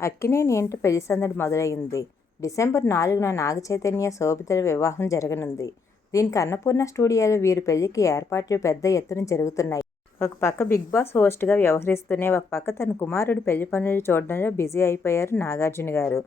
అక్కినేని ఇంటి పెళ్ళి సందడి మొదలైంది డిసెంబర్ నాలుగున నాగచైతన్య శోభితల వివాహం జరగనుంది. దీనికి అన్నపూర్ణ స్టూడియోలో వీరి పెళ్ళికి ఏర్పాట్లు పెద్ద ఎత్తున జరుగుతున్నాయి. ఒక పక్క బిగ్ బాస్ హోస్ట్గా వ్యవహరిస్తూనే ఒక పక్క తన కుమారుడు పెళ్ళి పనులు చూడడంలో బిజీ అయిపోయారు నాగార్జున గారు.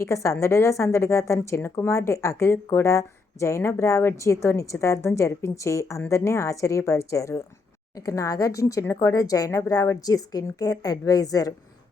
ఇక సందడిలో సందడిగా తన చిన్న కుమారుడి అఖిల్ కూడా జైనబ్ రావడ్జీతో నిశ్చితార్థం జరిపించి అందరినీ ఆశ్చర్యపరిచారు. ఇక నాగార్జున చిన్న కూడా Zainab Ravdjee skin care advisor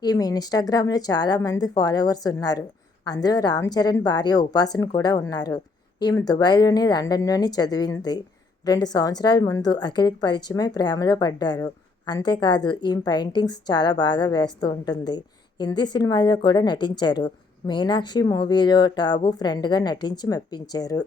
ఈమె ఇన్స్టాగ్రామ్లో చాలామంది ఫాలోవర్స్ ఉన్నారు. అందులో రామ్ చరణ్ భార్య ఉపాసన కూడా ఉన్నారు. ఈమె దుబాయ్లోని లండన్లోని చదివింది. రెండు సంవత్సరాల ముందు అఖిల్కి పరిచయమై ప్రేమలో పడ్డారు. అంతేకాదు ఈమె పెయింటింగ్స్ చాలా బాగా వేస్తూ ఉంటుంది. హిందీ సినిమాల్లో కూడా నటించారు. మీనాక్షి మూవీలో టాబు ఫ్రెండ్గా నటించి మెప్పించారు.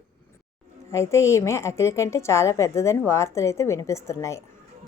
అయితే ఈమె అఖిల్ కంటే చాలా పెద్దదని వార్తలు అయితే వినిపిస్తున్నాయి.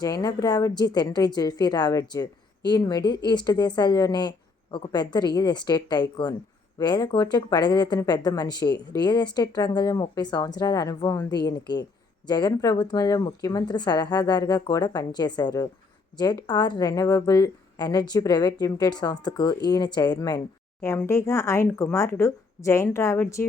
జైనబ్ రావడ్జీ తండ్రి జుల్ఫీ రావడ్జీ ఈయన మిడిల్ ఈస్ట్ దేశాల్లోనే ఒక పెద్ద రియల్ ఎస్టేట్ టైకూన్. వేల కోట్లకు పడగలెత్తిన పెద్ద మనిషి. రియల్ ఎస్టేట్ రంగంలో ముప్పై సంవత్సరాల అనుభవం ఉంది ఈయనకి. జగన్ ప్రభుత్వంలో ముఖ్యమంత్రి సలహాదారుగా కూడా పనిచేశారు. ZR renewable energy private limited సంస్థకు ఈయన చైర్మన్. ఎండీగా ఆయన కుమారుడు జైన్ రావిడ్జీ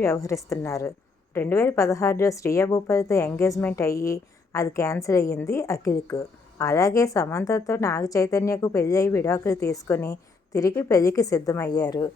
వ్యవహరిస్తున్నారు. రెండు వేల పదహారులో శ్రీయా భూపాల్తో ఎంగేజ్మెంట్ అయ్యి అది క్యాన్సిల్ అయ్యింది అఖిల్కు. అలాగే సమంతతో నాగ చైతన్యకు పెళ్ళి అయి విడాకులు తీసుకొని తిరిగి పెళ్ళికి సిద్ధమయ్యారు.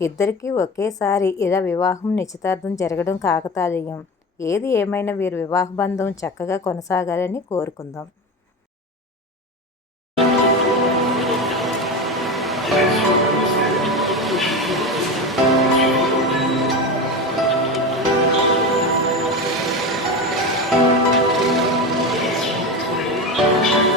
ఇద్దరికీ ఒకేసారి ఇలా వివాహం నిశ్చితార్థం జరగడం కాకతాళీయం. ఏది ఏమైనా వీరి వివాహ బంధం చక్కగా కొనసాగాలని కోరుకుందాం.